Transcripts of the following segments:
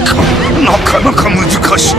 かなか難しい。まっすぐ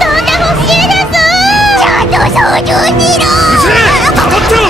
飛んでほしいですちゃんと操縦にろうぜえ黙ってろ。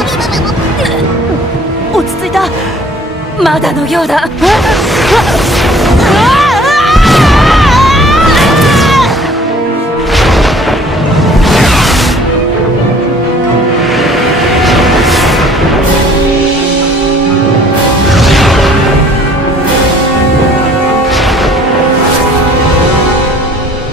落ち着いた。まだのようだ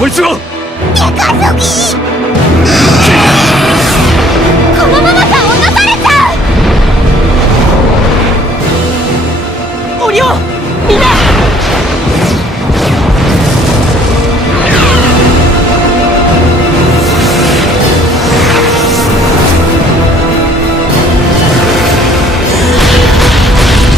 こい？